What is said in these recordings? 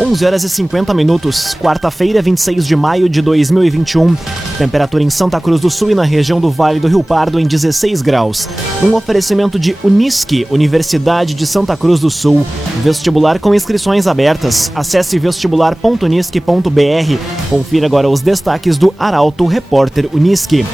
11 horas e 50 minutos, quarta-feira, 26 de maio de 2021. Temperatura em Santa Cruz do Sul e na região do Vale do Rio Pardo em 16 graus. Um oferecimento de Unisque, Universidade de Santa Cruz do Sul. Vestibular com inscrições abertas. Acesse vestibular.unisque.br. Confira agora os destaques do Arauto Repórter Unisque.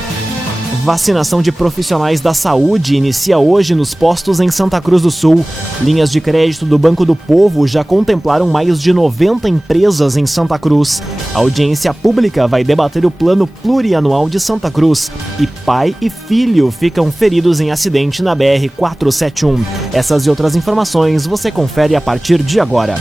Vacinação de profissionais da saúde inicia hoje nos postos em Santa Cruz do Sul. Linhas de crédito do Banco do Povo já contemplaram mais de 90 empresas em Santa Cruz. A audiência pública vai debater o plano plurianual de Santa Cruz. E pai e filho ficam feridos em acidente na BR 471. Essas e outras informações você confere a partir de agora.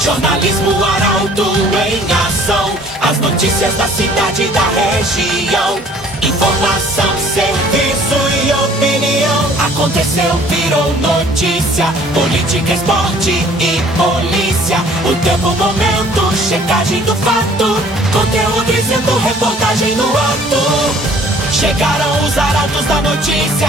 Jornalismo Arauto em ação. As notícias da cidade e da região. Informação, serviço e opinião. Aconteceu, virou notícia. Política, esporte e polícia. O tempo, momento, checagem do fato. Conteúdo dizendo, reportagem no ato. Chegaram os arautos da notícia.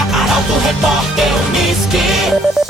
Arauto, repórter, Unisque.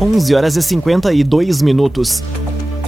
11 horas e 52 minutos.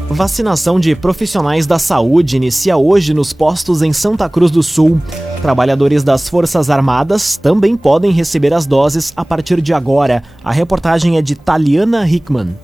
Vacinação de profissionais da saúde inicia hoje nos postos em Santa Cruz do Sul. Trabalhadores das Forças Armadas também podem receber as doses a partir de agora. A reportagem é de Taliana Hickman.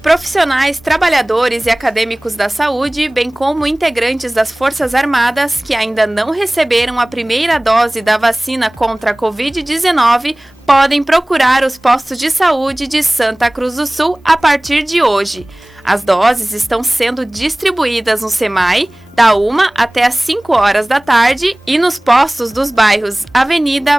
Profissionais, trabalhadores e acadêmicos da saúde, bem como integrantes das Forças Armadas que ainda não receberam a primeira dose da vacina contra a Covid-19, podem procurar os postos de saúde de Santa Cruz do Sul a partir de hoje. As doses estão sendo distribuídas no SEMAI, da 1 até as 5 horas da tarde, e nos postos dos bairros Avenida,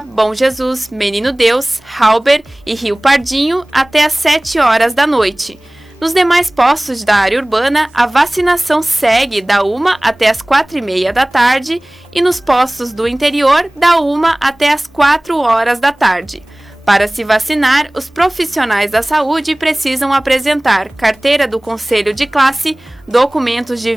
Bom Jesus, Menino Deus, Halber e Rio Pardinho até as 7 horas da noite. Nos demais postos da área urbana, a vacinação segue da 1 até as 4 e meia da tarde e nos postos do interior, da 1 até as 4 horas da tarde. Para se vacinar, os profissionais da saúde precisam apresentar carteira do conselho de classe, documentos de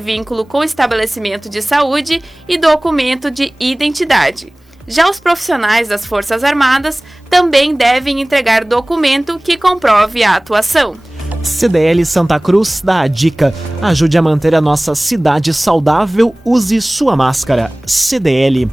vínculo com o estabelecimento de saúde e documento de identidade. Já os profissionais das Forças Armadas também devem entregar documento que comprove a atuação. CDL Santa Cruz dá a dica: ajude a manter a nossa cidade saudável, use sua máscara. CDL.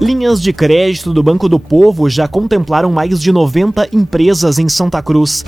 Linhas de crédito do Banco do Povo já contemplaram mais de 90 empresas em Santa Cruz.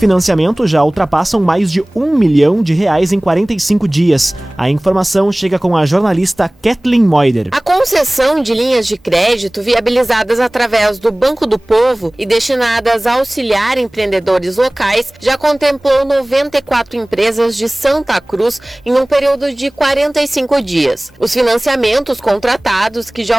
Financiamentos já ultrapassam mais de um milhão de reais em 45 dias. A informação chega com a jornalista Kathleen Moider. A concessão de linhas de crédito viabilizadas através do Banco do Povo e destinadas a auxiliar empreendedores locais já contemplou 94 empresas de Santa Cruz em um período de 45 dias. Os financiamentos contratados, que já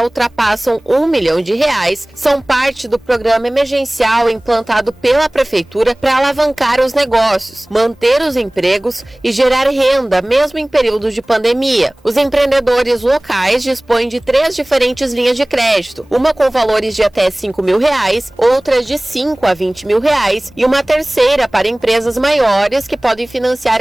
ultrapassam um milhão de reais, são parte do programa emergencial implantado pela Prefeitura para alavancar alavancar os negócios, manter os empregos e gerar renda, mesmo em períodos de pandemia. Os empreendedores locais dispõem de três diferentes linhas de crédito, uma com valores de até 5 mil reais, outra de 5 a 20 mil reais e uma terceira para empresas maiores que podem financiar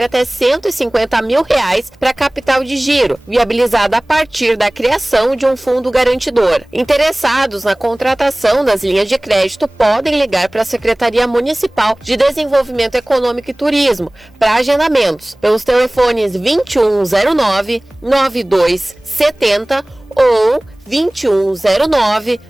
até 150 mil reais para capital de giro, viabilizada a partir da criação de um fundo garantidor. Interessados na contratação das linhas de crédito podem ligar para a Secretaria Municipal de Desenvolvimento Desenvolvimento Econômico e Turismo para agendamentos pelos telefones 2109 9270 ou 2109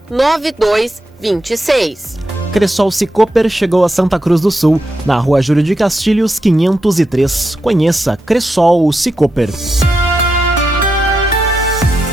9226. Cressol Cicoper chegou a Santa Cruz do Sul, na rua Júlio de Castilhos, 503. Conheça Cressol Cicoper.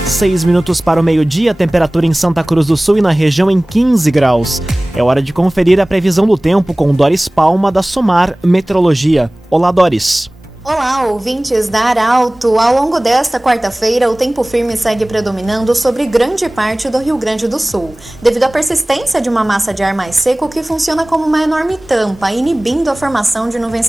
6 minutos para o meio-dia, temperatura em Santa Cruz do Sul e na região em 15 graus. É hora de conferir a previsão do tempo com Doris Palma da Somar Metrologia. Olá, Doris. Olá, ouvintes da Arauto! Ao longo desta quarta-feira, o tempo firme segue predominando sobre grande parte do Rio Grande do Sul, devido à persistência de uma massa de ar mais seco que funciona como uma enorme tampa, inibindo a formação de nuvens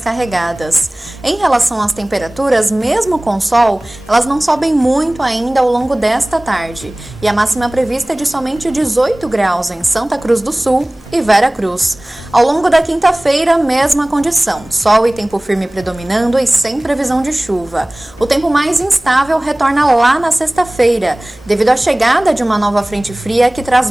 carregadas. Em relação às temperaturas, mesmo com sol, elas não sobem muito ainda ao longo desta tarde, e a máxima prevista é de somente 18 graus em Santa Cruz do Sul e Vera Cruz. Ao longo da quinta-feira, mesma condição, sol e tempo firme predominando e sem sem previsão de chuva. O tempo mais instável retorna lá na sexta-feira, devido à chegada de uma nova frente fria que traz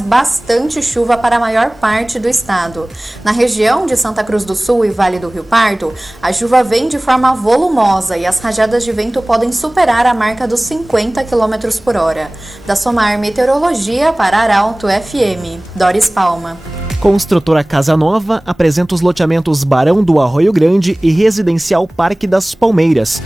bastante chuva para a maior parte do estado. Na região de Santa Cruz do Sul e Vale do Rio Pardo, a chuva vem de forma volumosa e as rajadas de vento podem superar a marca dos 50 km por hora. Da Somar Meteorologia para Arauto FM, Doris Palma. Construtora Casa Nova apresenta os loteamentos Barão do Arroio Grande e Residencial Parque das Palmeiras.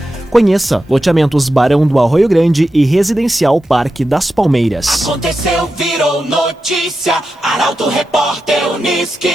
Conheça loteamentos Barão do Arroio Grande e Residencial Parque das Palmeiras. Aconteceu, virou notícia. Arauto Repórter Uniski.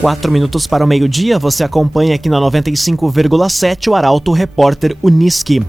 Quatro minutos para o meio-dia, você acompanha aqui na 95,7 o Arauto Repórter Uniski.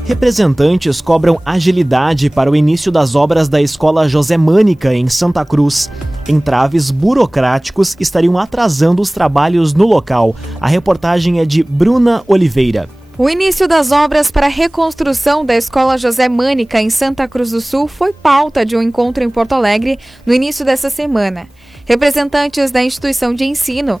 Representantes cobram agilidade para o início das obras da Escola José Mânica, em Santa Cruz. Entraves burocráticos estariam atrasando os trabalhos no local. A reportagem é de Bruna Oliveira. O início das obras para a reconstrução da Escola José Mânica em Santa Cruz do Sul foi pauta de um encontro em Porto Alegre no início dessa semana. Representantes da instituição de ensino,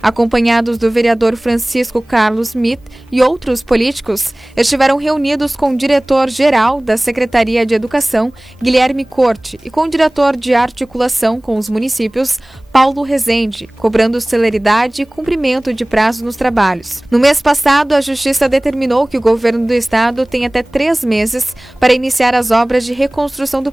acompanhados do vereador Francisco Carlos Smith e outros políticos, estiveram reunidos com o diretor-geral da Secretaria de Educação, Guilherme Corte, e com o diretor de articulação com os municípios, Paulo Rezende, cobrando celeridade e cumprimento de prazo nos trabalhos. No mês passado, a Justiça determinou que o governo do estado tem até três meses para iniciar as obras de reconstrução do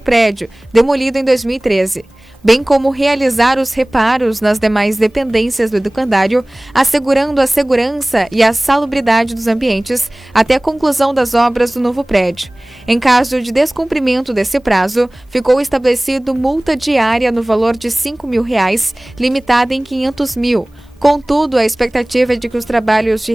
prédio, demolido em 2013 bem como realizar os reparos nas demais dependências do educandário, assegurando a segurança e a salubridade dos ambientes até a conclusão das obras do novo prédio. Em caso de descumprimento desse prazo, ficou estabelecido multa diária no valor de 5 mil reais, limitada em 500 mil, Contudo, a expectativa é de que os trabalhos de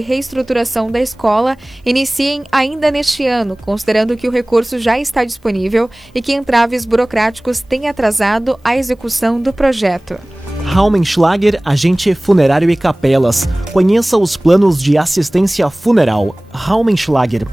reestruturação da escola iniciem ainda neste ano, considerando que o recurso já está disponível e que entraves burocráticos têm atrasado a execução do projeto. Raumenschlager, agente funerário e capelas. Conheça os planos de assistência funeral. Raumenschlager.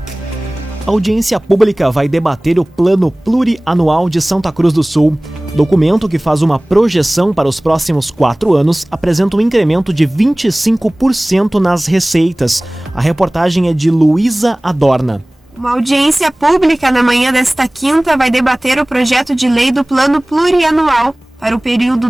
A audiência pública vai debater o Plano Plurianual de Santa Cruz do Sul. Documento que faz uma projeção para os próximos quatro anos apresenta um incremento de 25% nas receitas. A reportagem é de Luísa Adorna. Uma audiência pública na manhã desta quinta vai debater o projeto de lei do Plano Plurianual para o período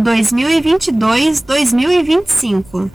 2022-2025.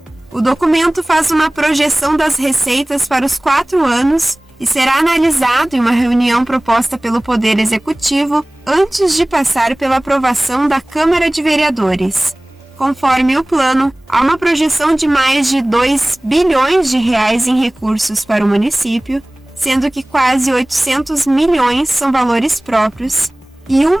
O documento faz uma projeção das receitas para os quatro anos e será analisado em uma reunião proposta pelo Poder Executivo antes de passar pela aprovação da Câmara de Vereadores. Conforme o plano, há uma projeção de mais de 2 bilhões de reais em recursos para o município, sendo que quase 800 milhões são valores próprios e 1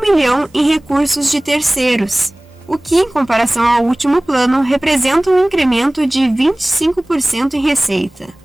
milhão em recursos de terceiros, o que, em comparação ao último plano, representa um incremento de 25% em receita.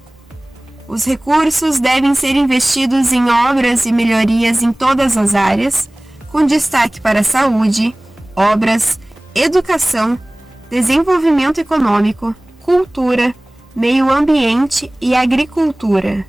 Os recursos devem ser investidos em obras e melhorias em todas as áreas, com destaque para saúde, obras, educação, desenvolvimento econômico, cultura, meio ambiente e agricultura.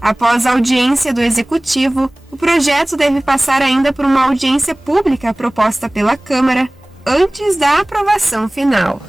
Após a audiência do Executivo, o projeto deve passar ainda por uma audiência pública proposta pela Câmara antes da aprovação final.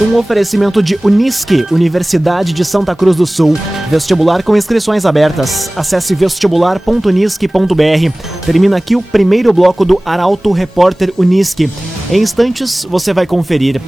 Um oferecimento de Unisque, Universidade de Santa Cruz do Sul. Vestibular com inscrições abertas. Acesse vestibular.unisque.br. Termina aqui o primeiro bloco do Arauto Repórter Unisque. Em instantes, você vai conferir.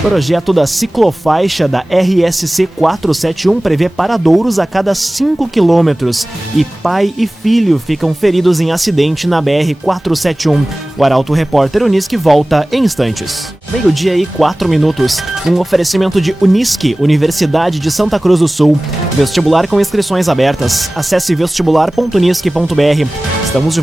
Projeto da ciclofaixa da RSC 471 prevê paradouros a cada 5 quilômetros e pai e filho ficam feridos em acidente na BR 471. O Arauto Repórter Unisque volta em instantes. Meio-dia e 4 minutos. Um oferecimento de Unisque, Universidade de Santa Cruz do Sul. Vestibular com inscrições abertas. Acesse vestibular.unisque.br. Estamos de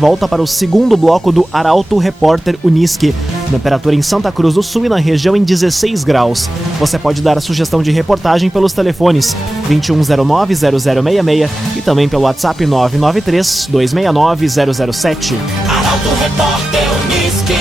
volta para o segundo bloco do Arauto Repórter Unisque. Temperatura em Santa Cruz do Sul e na região em 16 graus. Você pode dar a sugestão de reportagem pelos telefones 2109-0066 e também pelo WhatsApp 993-269-007. Arauto Repórter Uniski.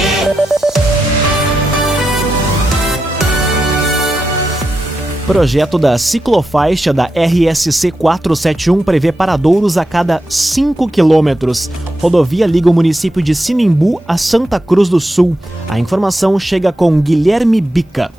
Projeto da ciclofaixa da RSC 471 prevê paradouros a cada 5 quilômetros. Rodovia liga o município de Sinimbu a Santa Cruz do Sul. A informação chega com Guilherme Bica.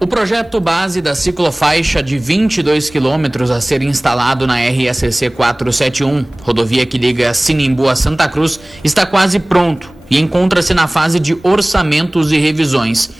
O projeto base da ciclofaixa de 22 quilômetros a ser instalado na RSC 471, rodovia que liga Sinimbu a Santa Cruz, está quase pronto e encontra-se na fase de orçamentos e revisões.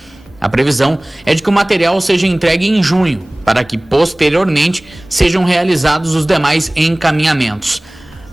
A previsão é de que o material seja entregue em junho, para que posteriormente sejam realizados os demais encaminhamentos.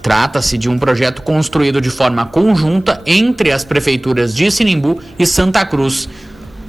Trata-se de um projeto construído de forma conjunta entre as prefeituras de Sinimbu e Santa Cruz.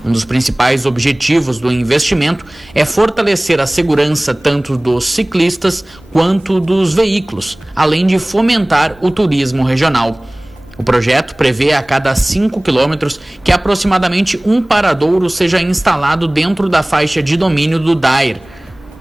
Um dos principais objetivos do investimento é fortalecer a segurança tanto dos ciclistas quanto dos veículos, além de fomentar o turismo regional. O projeto prevê a cada 5 quilômetros que aproximadamente um paradouro seja instalado dentro da faixa de domínio do DAIR.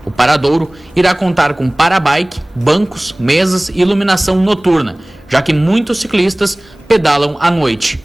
O paradouro irá contar com parabike, bancos, mesas e iluminação noturna, já que muitos ciclistas pedalam à noite.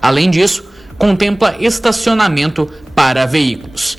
Além disso, contempla estacionamento para veículos.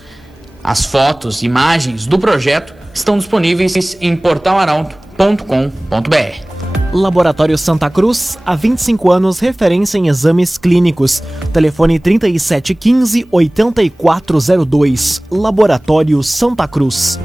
As fotos e imagens do projeto estão disponíveis em portalaralto.com.br. Laboratório Santa Cruz, há 25 anos, referência em exames clínicos. Telefone 3715-8402. Laboratório Santa Cruz.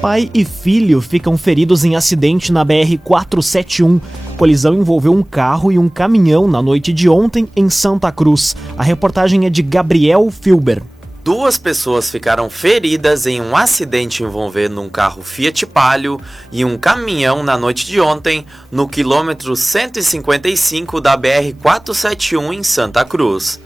Pai e filho ficam feridos em acidente na BR-471. Colisão envolveu um carro e um caminhão na noite de ontem em Santa Cruz. A reportagem é de Gabriel Filber. Duas pessoas ficaram feridas em um acidente envolvendo um carro Fiat Palio e um caminhão na noite de ontem, no quilômetro 155 da BR-471 em Santa Cruz.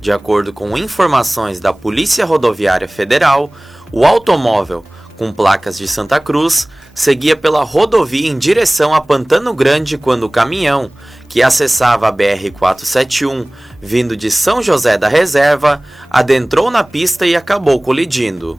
De acordo com informações da Polícia Rodoviária Federal, o automóvel com placas de Santa Cruz, seguia pela rodovia em direção a Pantano Grande quando o caminhão, que acessava a BR-471, vindo de São José da Reserva, adentrou na pista e acabou colidindo.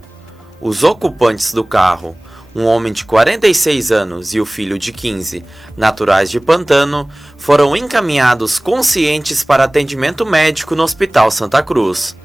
Os ocupantes do carro, um homem de 46 anos e o filho de 15, naturais de Pantano, foram encaminhados conscientes para atendimento médico no Hospital Santa Cruz.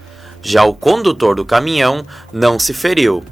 Já o condutor do caminhão não se feriu.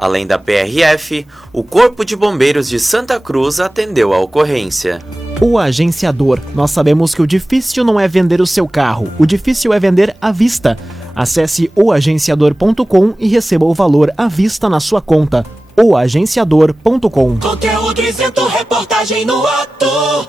Além da PRF, o Corpo de Bombeiros de Santa Cruz atendeu a ocorrência. O agenciador. Nós sabemos que o difícil não é vender o seu carro, o difícil é vender à vista. Acesse oagenciador.com e receba o valor à vista na sua conta. oagenciador.com Conteúdo isento, reportagem no ato.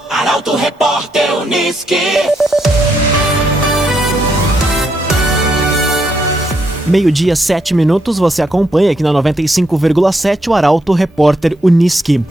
Arauto Repórter Uniski. Meio-dia, 7 minutos, você acompanha aqui na 95,7 o Arauto Repórter Uniski.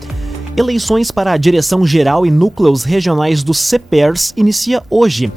Eleições para a direção geral e núcleos regionais do CEPERS inicia hoje.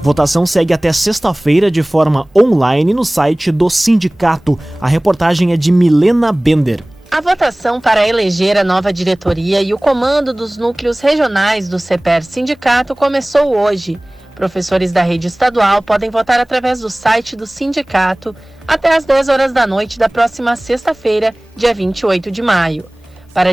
Votação segue até sexta-feira de forma online no site do sindicato. A reportagem é de Milena Bender. A votação para eleger a nova diretoria e o comando dos núcleos regionais do CEPER Sindicato começou hoje. Professores da rede estadual podem votar através do site do sindicato até às 10 horas da noite da próxima sexta-feira, dia 28 de maio. Para a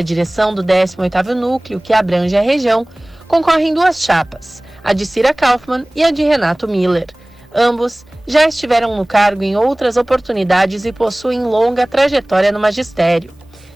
direção do 18º Núcleo, que abrange a região, concorrem duas chapas, a de Cira Kaufmann e a de Renato Miller. Ambos já estiveram no cargo em outras oportunidades e possuem longa trajetória no magistério.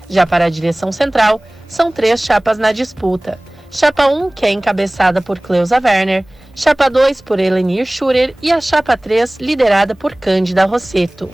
Já para a direção central, são três chapas na disputa. Chapa 1, que é encabeçada por Cleusa Werner, Chapa 2 por Elenir Schurer e a Chapa 3, liderada por Cândida Rosseto.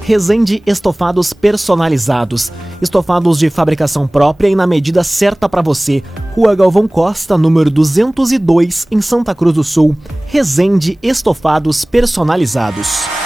Resende Estofados Personalizados. Estofados de fabricação própria e na medida certa para você. Rua Galvão Costa, número 202, em Santa Cruz do Sul. Resende Estofados Personalizados.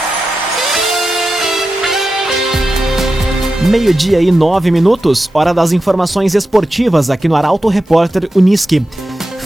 Meio-dia e nove minutos, hora das informações esportivas aqui no Arauto Repórter Uniski.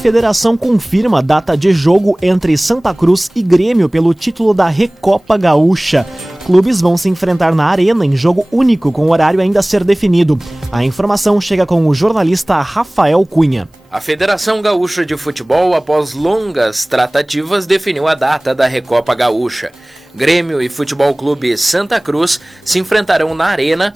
Federação confirma data de jogo entre Santa Cruz e Grêmio pelo título da Recopa Gaúcha. Clubes vão se enfrentar na arena em jogo único com horário ainda a ser definido. A informação chega com o jornalista Rafael Cunha. A Federação Gaúcha de Futebol, após longas tratativas, definiu a data da Recopa Gaúcha. Grêmio e Futebol Clube Santa Cruz se enfrentarão na Arena,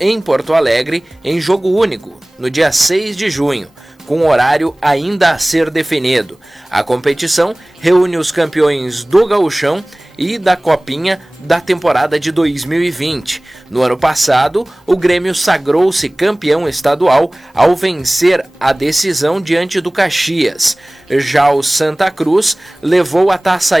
em Porto Alegre, em jogo único, no dia 6 de junho com horário ainda a ser definido. A competição reúne os campeões do Gauchão e da Copinha da temporada de 2020. No ano passado, o Grêmio sagrou-se campeão estadual ao vencer a decisão diante do Caxias. Já o Santa Cruz levou a taça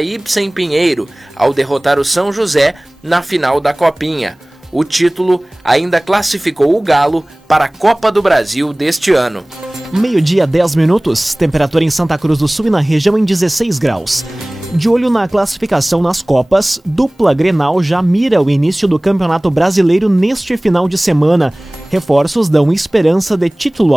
Ibsen Pinheiro ao derrotar o São José na final da Copinha. O título ainda classificou o Galo para a Copa do Brasil deste ano. Meio-dia, 10 minutos, temperatura em Santa Cruz do Sul e na região em 16 graus. De olho na classificação nas Copas, dupla Grenal já mira o início do Campeonato Brasileiro neste final de semana. Reforços dão esperança de título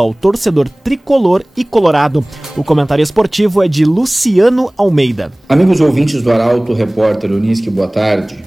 ao torcedor tricolor e colorado. O comentário esportivo é de Luciano Almeida. Amigos ouvintes do Arauto, repórter Unisque, boa tarde.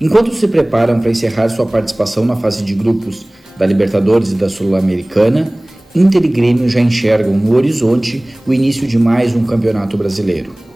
Enquanto se preparam para encerrar sua participação na fase de grupos da Libertadores e da Sul-Americana, Inter e Grêmio já enxergam no horizonte o início de mais um campeonato brasileiro.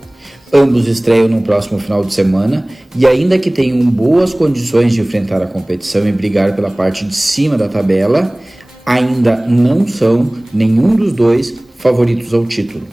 Ambos estreiam no próximo final de semana e, ainda que tenham boas condições de enfrentar a competição e brigar pela parte de cima da tabela, ainda não são nenhum dos dois favoritos ao título.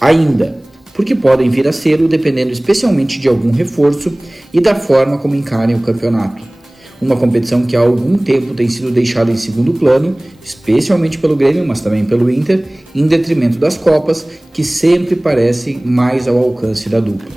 Ainda, porque podem vir a ser dependendo especialmente de algum reforço e da forma como encarem o campeonato uma competição que há algum tempo tem sido deixada em segundo plano, especialmente pelo Grêmio, mas também pelo Inter, em detrimento das Copas, que sempre parecem mais ao alcance da dupla.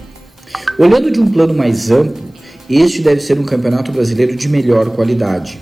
Olhando de um plano mais amplo, este deve ser um campeonato brasileiro de melhor qualidade.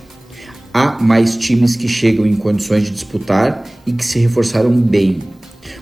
Há mais times que chegam em condições de disputar e que se reforçaram bem.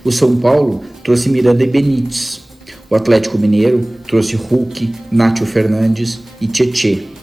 O São Paulo trouxe Miranda e Benítez. O Atlético Mineiro trouxe Hulk, Nátio Fernandes e Tietê.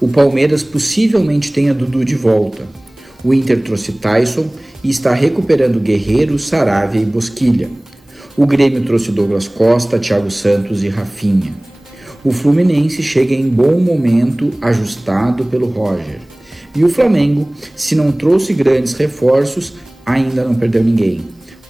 O Palmeiras possivelmente tenha Dudu de volta. O Inter trouxe Tyson e está recuperando Guerreiro, Saravia e Bosquilha. O Grêmio trouxe Douglas Costa, Thiago Santos e Rafinha. O Fluminense chega em bom momento, ajustado pelo Roger. E o Flamengo, se não trouxe grandes reforços, ainda não perdeu ninguém.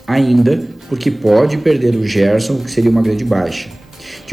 Ainda porque pode perder o Gerson, que seria uma grande baixa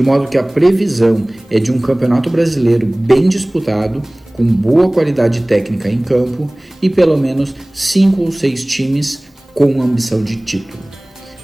de modo que a previsão é de um campeonato brasileiro bem disputado, com boa qualidade técnica em campo e pelo menos cinco ou seis times com ambição de título.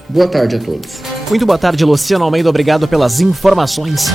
Boa tarde a todos. Muito boa tarde, Luciano Almeida. Obrigado pelas informações.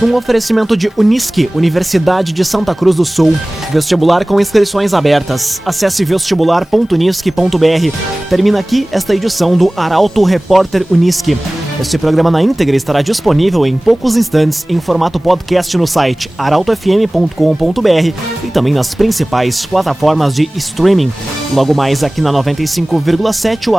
Um oferecimento de Unisque, Universidade de Santa Cruz do Sul. Vestibular com inscrições abertas. Acesse vestibular.unisque.br. Termina aqui esta edição do Arauto Repórter Unisque. Este programa na íntegra estará disponível em poucos instantes em formato podcast no site arautofm.com.br e também nas principais plataformas de streaming. Logo mais aqui na 95,7 o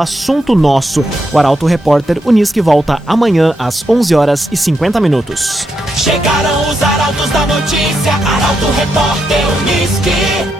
assunto nosso. O Arauto Repórter Unisque volta amanhã às 11 horas e 50 minutos. Chegaram os arautos da notícia, Arauto Repórter Unisque.